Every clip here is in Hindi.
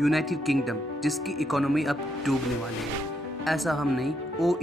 यूनाइटेड किंगडम, जिसकी इकोनॉमी अब डूबने वाली है। ऐसा हम नहीं ओ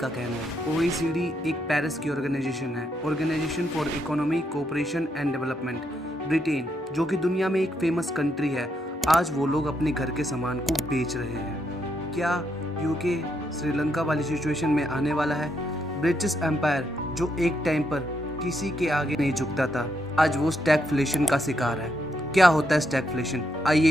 का कहना है। ओ एक पेरिस की ऑर्गेनाइजेशन है। Organisation for economy, cooperation and development. Britain, जो कि दुनिया में एक फ़ेमस कंट्री है, आज वो लोग अपने घर के सामान को बेच रहे हैं। क्या यूके, श्रीलंका वाली सिचुएशन में आने वाला है? ब्रिटिश एम्पायर, जो एक टाइम पर किसी के आगे नहीं झुकता था, आज वो स्टैगफ्लेशन का शिकार है। क्या होता है स्टैगफ्लेशन आइए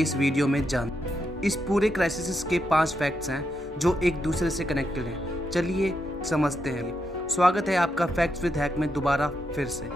इस वीडियो में जान इस पूरे क्राइसिस के पाँच फैक्ट्स हैं जो एक दूसरे से कनेक्टेड हैं चलिए समझते हैं स्वागत है आपका फैक्ट्स विद हैक में दोबारा फिर से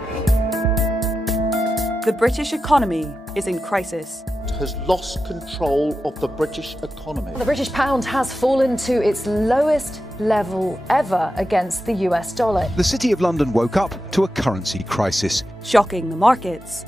The British economy is in crisis. has lost control of the British economy. The British pound has fallen to its lowest level ever against the US dollar. The City of London woke up to a currency crisis. shocking the markets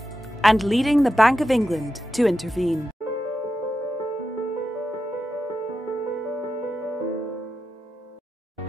and leading the Bank of England to intervene.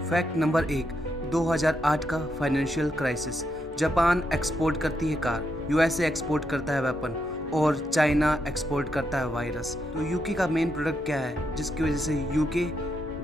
Fact number एक 2008 का फाइनेंशियल क्राइसिस जापान एक्सपोर्ट करती है कार यूएसए एक्सपोर्ट करता है वेपन और चाइना एक्सपोर्ट करता है वायरस तो यूके का मेन प्रोडक्ट क्या है, जिसकी वजह से यूके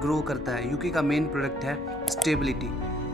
ग्रो करता है? यूके का मेन प्रोडक्ट है स्टेबिलिटी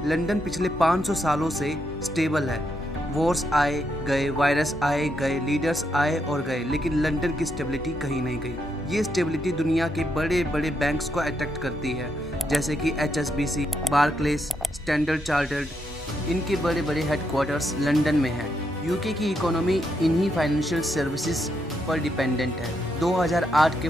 लंदन पिछले 500 सालों से स्टेबल है वॉर्स आए, गए वायरस आए, गए लीडर्स आए और गए, लेकिन लंदन की स्टेबिलिटी कहीं नहीं गई। ये स्टेबिलिटी दुनिया के बड़े बड़े बैंक्स को अट्रैक्ट करती है, जैसे कि H S B C Barclays Standard Chartered इनके बड़े बड़े हेडक्वार्टर्स लंदन में हैं। यूके की इकोनॉमी इन्हीं फाइनेंशियल सर्विसेज़ पर डिपेंडेंट है। 2008 के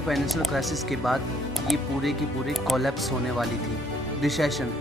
फाइनेंशियल क्राइसिस के बाद ये पूरे के पूरे कोलैप्स होने वाली थी। रिसेशन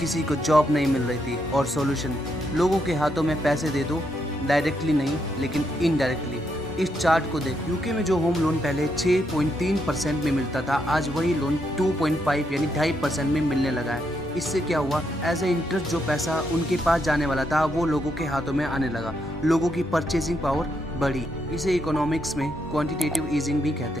किसी को जॉब नहीं मिल रही थी और सॉल्यूशन लोगों के हाथों में पैसे दे दो डायरेक्टली नहीं, लेकिन इनडायरेक्टली इस चार्ट को देख यूके में जो होम लोन पहले 6.3 परसेंट में मिलता था, आज वही लोन 2.5 यानी ढाई परसेंट में मिलने लगा है। इससे क्या हुआ एज ए इंटरेस्ट जो पैसा उनके पास जाने वाला था, वो लोगों के हाथों में आने लगा। लोगों की परचेसिंग पावर बढ़ी। इसे इकोनॉमिक्स में क्वांटिटेटिव ईजिंग भी कहते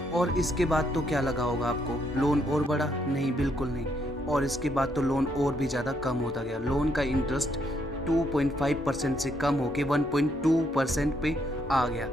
हैं। और इसके बाद तो क्या लगा होगा आपको? लोन और बढ़ा? नहीं, बिल्कुल नहीं। और इसके बाद तो लोन और भी ज़्यादा कम होता गया। लोन का इंटरेस्ट 2.5 परसेंट से कम होकर 1.2 परसेंट पे आ गया।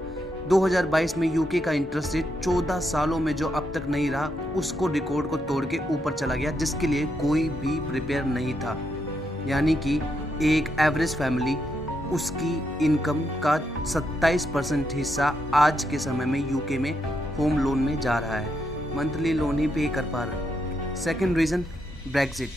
2022 में यूके का इंटरेस्ट रेट 14 सालों में जो अब तक नहीं रहा, उसको रिकॉर्ड को तोड़ के ऊपर चला गया, जिसके लिए कोई भी प्रिपेयर नहीं था। यानी कि एक एवरेज फैमिली उसकी इनकम का 27 परसेंट हिस्सा आज के समय में यूके में होम लोन में जा रहा है। मंथली लोन ही पे कर पा रहा है। सेकेंड रीज़न ब्रेग्जिट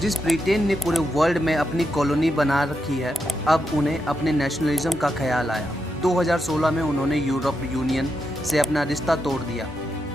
जिस ब्रिटेन ने पूरे वर्ल्ड में अपनी कॉलोनी बना रखी है, अब उन्हें अपने नेशनलिज्म का ख्याल आया। 2016 में उन्होंने यूरोप यूनियन से अपना रिश्ता तोड़ दिया।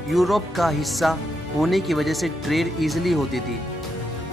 यूरोप का हिस्सा होने की वजह से ट्रेड इजीली होती थी।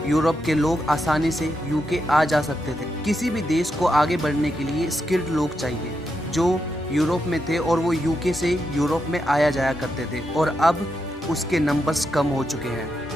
यूरोप के लोग आसानी से यूके आ जा सकते थे। किसी भी देश को आगे बढ़ने के लिए स्किल्ड लोग चाहिए, जो यूरोप में थे और वो यूके से यूरोप में आया जाया करते थे। और अब उसके नंबर्स कम हो चुके हैं।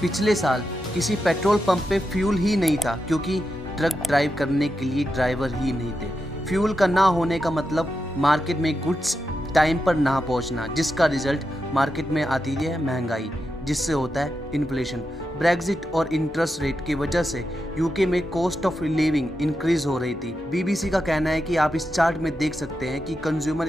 पिछले साल किसी पेट्रोल पंप पे फ्यूल ही नहीं था, क्योंकि ट्रक ड्राइव करने के लिए ड्राइवर ही नहीं थे। फ्यूल का ना होने का मतलब मार्केट में गुड्स टाइम पर ना पहुँचना, जिसका रिज़ल्ट मार्केट में आती है महँगाई। जिससे होता है इन्फ्लेशन ब्रेग्जिट और इंटरेस्ट रेट की वजह से यूके में कॉस्ट ऑफ़ लिविंग इंक्रीज हो रही थी. बीबीसी का कहना है कि आप इस चार्ट में देख सकते हैं कि कंज्यूमर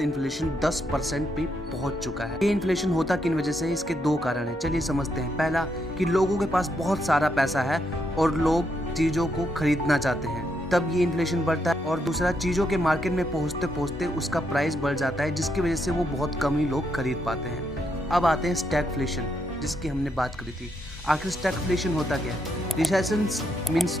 इन्फ्लेशन 10 परसेंट भी पहुँच चुका है. ये इन्फ्लेशन होता किन वजह से इसके दो कारण है। चलिए समझते हैं। पहला, कि लोगों के पास बहुत सारा पैसा है और लोग चीज़ों को खरीदना चाहते हैं। तब ये इन्फ्लेशन बढ़ता है। और दूसरा, चीज़ों के मार्केट में पहुँचते पहुँचते उसका प्राइस बढ़ जाता है, जिसकी वजह से वो बहुत कम ही लोग खरीद पाते हैं। अब आते हैं स्टैगफ्लेशन जिसकी हमने बात करी थी। आखिर स्टैगफ्लेशन होता क्या है? Recession means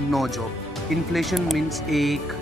no job inflation means एक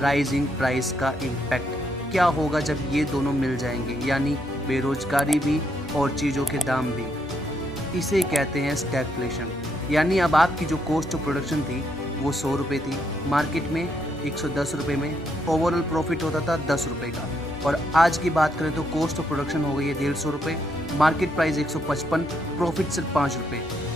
राइजिंग प्राइस का इम्पैक्ट क्या होगा जब ये दोनों मिल जाएँगे? यानी बेरोजगारी भी और चीज़ों के दाम भी। इसे कहते हैं स्टैगफ्लेशन यानी अब आपकी जो कॉस्ट ऑफ़ प्रोडक्शन थी, वो सौ रुपये थी। मार्केट में एक सौ दस रुपये में ओवरऑल प्रॉफिट होता था दस रुपये का। और आज की बात करें तो कॉस्ट ऑफ़ प्रोडक्शन हो गई है डेढ़ सौ रुपये मार्केट प्राइस एक सौ पचपन प्रॉफिट सिर्फ़ पाँच रुपये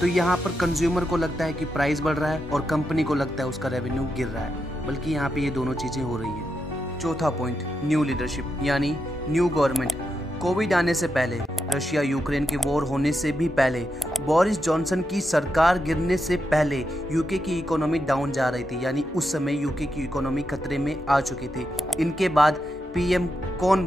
तो यहाँ पर कंज्यूमर को लगता है कि प्राइस बढ़ रहा है और कंपनी को लगता है उसका रेवेन्यू गिर रहा है, बल्कि यहाँ पे ये दोनों चीज़ें हो रही हैं। चौथा पॉइंट न्यू लीडरशिप यानी न्यू गवर्नमेंट कोविड आने से पहले, रशिया यूक्रेन के वॉर होने से भी पहले बोरिस जॉनसन की सरकार गिरने से पहले यूके की इकोनॉमी डाउन जा रही थी, यानी उस समय यूके की इकोनॉमी खतरे में आ चुकी थी। इनके बाद पीएम कौन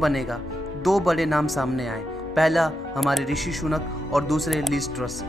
बनेगा? दो बड़े नाम सामने आए। पहला हमारे ऋषि सुनक और दूसरे Liz Truss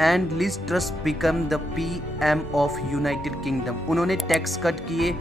and Liz Truss become the P M of United Kingdom उन्होंने टैक्स कट किए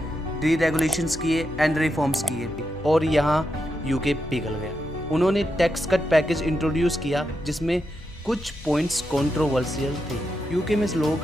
डी रेगुलेशंस किए एंड रिफॉर्म्स किए। और यहाँ यूके पिघल गया। उन्होंने टैक्स कट पैकेज इंट्रोड्यूस किया, जिसमें कुछ पॉइंट्स कंट्रोवर्शियल थे। यूके में लोग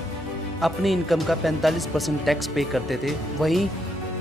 अपनी इनकम का 45 परसेंट टैक्स पे करते थे। वहीं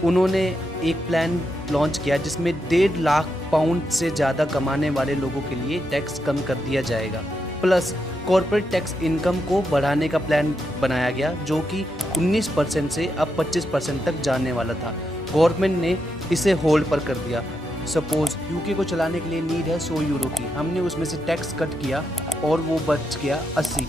उन्होंने एक प्लान लॉन्च किया जिसमें डेढ़ लाख पाउंड से ज़्यादा कमाने वाले लोगों के लिए टैक्स कम कर दिया जाएगा। प्लस कॉरपोरेट टैक्स इनकम को बढ़ाने का प्लान बनाया गया, जो कि 19 परसेंट से अब 25 परसेंट तक जाने वाला था। गवर्नमेंट ने इसे होल्ड पर कर दिया। सपोज़ यूके को चलाने के लिए नीड है 100 यूरो की। हमने उसमें से टैक्स कट किया और वो बच गया 80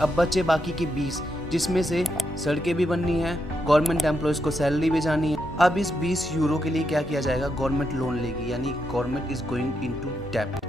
अब बचे बाकी की 20 जिसमें से सड़कें भी बननी है गवर्नमेंट एम्प्लॉयज़ को सैलरी भी जानी है। अब इस 20 यूरो के लिए क्या किया जाएगा? गवर्नमेंट लोन लेगी, यानी गवर्नमेंट इज़ गोइंग इनटू डेप्ट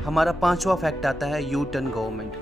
हमारा पांचवा फैक्ट आता है U turn government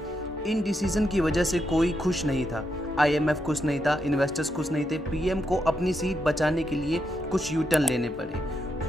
in decision की वजह से कोई खुश नहीं था। आईएमएफ खुश नहीं था इन्वेस्टर्स खुश नहीं थे। पीएम को अपनी सीट बचाने के लिए कुछ यू टर्न लेने पड़े।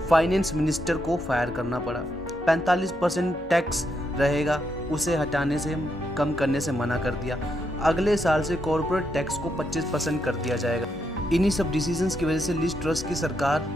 फाइनेंस मिनिस्टर को फायर करना पड़ा। 45 परसेंट टैक्स रहेगा, उसे हटाने से, कम करने से मना कर दिया। अगले साल से कॉरपोरेट टैक्स को 25 परसेंट कर दिया जाएगा। इन्हीं सब डिसीजंस की वजह से लिस्ट ट्रस्ट की सरकार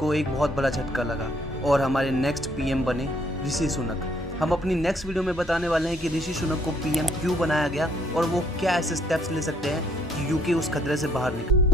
को एक बहुत बड़ा झटका लगा और हमारे नेक्स्ट पीएम बने ऋषि सुनक। हम अपनी नेक्स्ट वीडियो में बताने वाले हैं कि ऋषि सुनक को पीएम क्यों बनाया गया और वो क्या ऐसे स्टेप्स ले सकते हैं कि यूके उस खतरे से बाहर निकले।